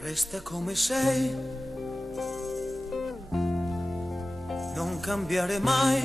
Resta come sei, non cambiare mai,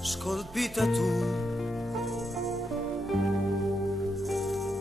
scolpita tu.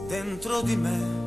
Dentro di me.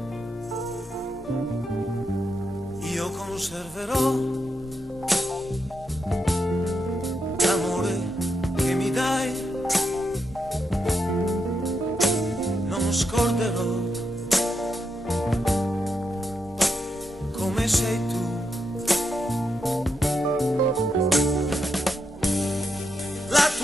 Io conserverò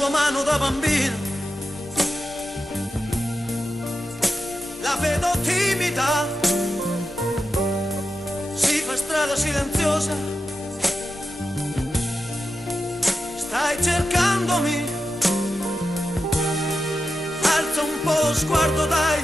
tua mano da bambino, la vedo timida, si fa strada silenziosa, stai cercandomi, alza un po' lo sguardo dai,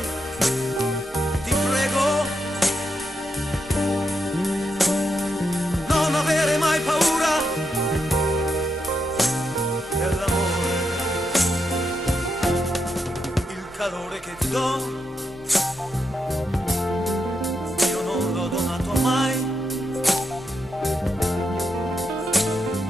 do, io non l'ho donato mai,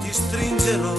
ti stringerò.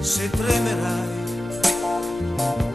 Se tremerai. la tua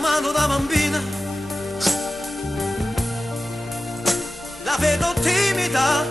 mano da bambina, la vedo timida,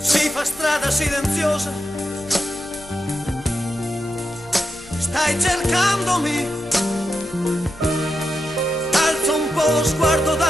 si fa strada silenziosa, stai cercandomi, alza un po' lo sguardo dai.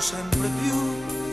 sempre più.